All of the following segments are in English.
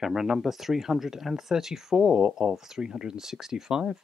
Camera number 334 of 365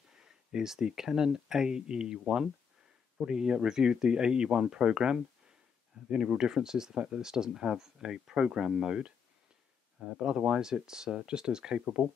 is the Canon AE1. I've already uh, reviewed the AE1 program. Uh, the only real difference is the fact that this doesn't have a program mode, uh, but otherwise it's uh, just as capable.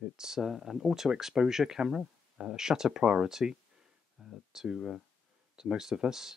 It's uh, an auto exposure camera, uh, shutter priority to, to most of us,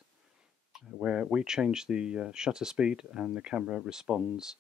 where we change the shutter speed and the camera responds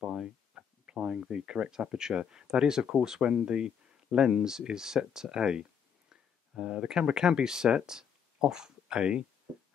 by applying the correct aperture. That is, of course, when the lens is set to A. Uh, the camera can be set off A,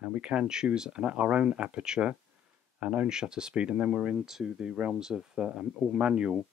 and we can choose an, our own aperture and own shutter speed, and then we're into the realms of uh, um, all manual.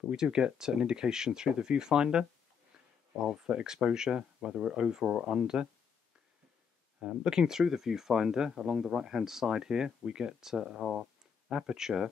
But we do get an indication through the viewfinder of uh, exposure, whether we're over or under. Um, looking through the viewfinder along the right hand side here, we get uh, our aperture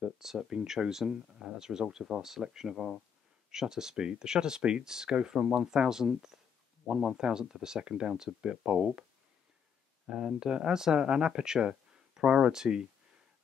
that's uh, been chosen uh, as a result of our selection of our shutter speed. The shutter speeds go from one thousandth, one one thousandth of a second down to bit bulb. And uh, as a, an aperture priority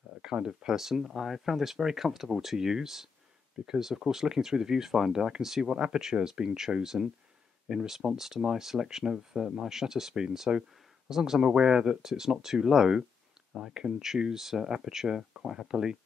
uh, kind of person, I found this very comfortable to use because, of course, looking through the viewfinder, I can see what aperture is being chosen in response to my selection of uh, my shutter speed. And so, as long as I'm aware that it's not too low, I can choose uh, aperture quite happily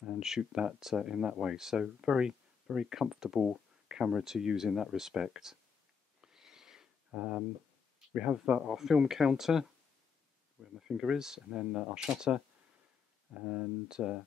and shoot that uh, in that way. So very, very comfortable camera to use in that respect. Um, we have uh, our film counter, where my finger is, and then uh, our shutter, and uh,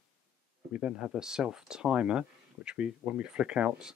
we then have a self timer, which we, when we flick out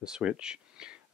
the switch,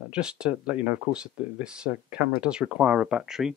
uh, just to let you know, of course, this uh, camera does require a battery,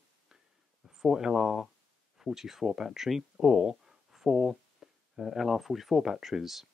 a 4LR44 battery, or four LR44 batteries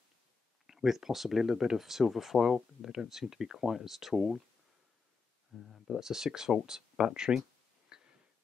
with possibly a little bit of silver foil. They don't seem to be quite as tall, uh, but that's a 6 volt battery.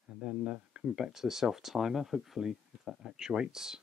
And then uh, coming back to the self timer, hopefully if that actuates,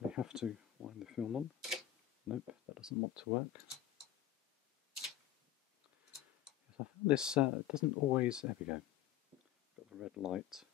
probably have to wind the film on. Nope, that doesn't want to work. This uh, doesn't always, there we go, got the red light,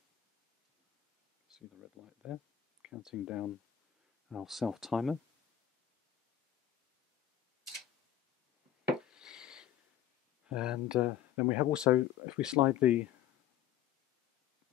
see the red light there, counting down our self timer. And uh, then we have also, if we slide the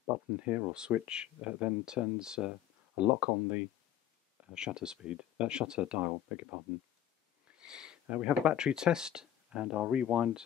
button here or switch, uh, then turns uh, a lock on the uh, shutter speed, uh, shutter dial, beg your pardon. Uh, we have a battery test and our rewind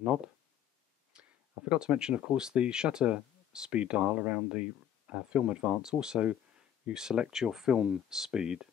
knob. I forgot to mention, of course, the shutter speed dial around the film advance also you select your film speed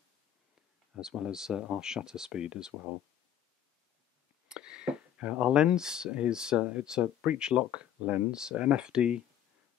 as well as uh, our shutter speed as well. Uh, our lens is uh, it's a breech lock lens, NFD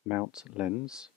mount lens,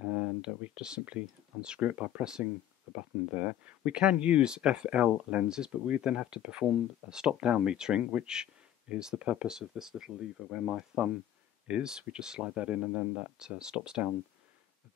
and uh, we just simply unscrew it by pressing the button there. We can use FL lenses, but we then have to perform a stop-down metering, which is the purpose of this little lever where my thumb is. We just slide that in, and then that uh, stops down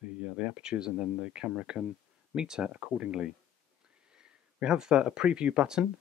the, uh, the apertures and then the camera can meter accordingly. We have uh, a preview button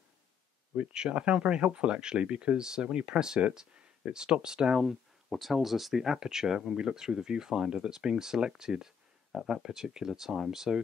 which uh, I found very helpful actually because uh, when you press it it stops down or tells us the aperture when we look through the viewfinder that's being selected at that particular time. So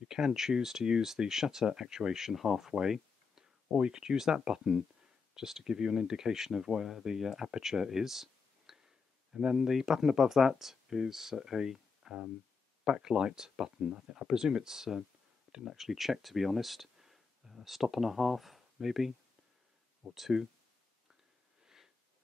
you can choose to use the shutter actuation halfway or you could use that button just to give you an indication of where the uh, aperture is. And then the button above that is a um, backlight button. I, think, I presume it's, uh, I didn't actually check to be honest, uh, stop and a half maybe, or two.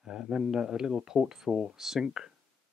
Uh, and then uh, a little port for sync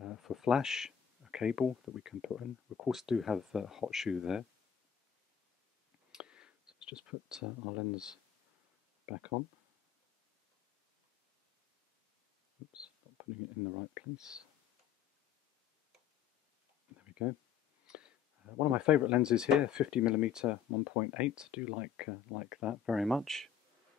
uh, for flash, a cable that we can put in. We of course do have a hot shoe there. So let's just put uh, our lens back on. Oops, not putting it in the right place. There we go. Uh, one of my favourite lenses here, 50mm 1.8. Do like uh, like that very much.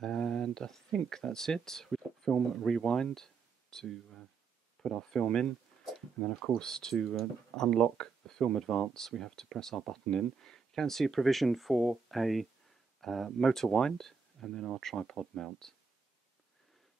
And I think that's it. We film rewind to uh, put our film in, and then of course to uh, unlock the film advance, we have to press our button in. You can see a provision for a uh, motor wind and then our tripod mount.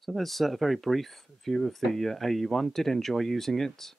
So there's a very brief view of the uh, AE1. Did enjoy using it.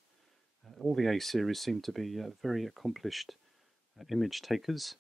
All the A series seem to be uh, very accomplished uh, image takers,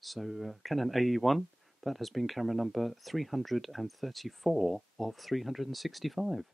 So uh, Canon AE1, that has been camera number 334 of 365.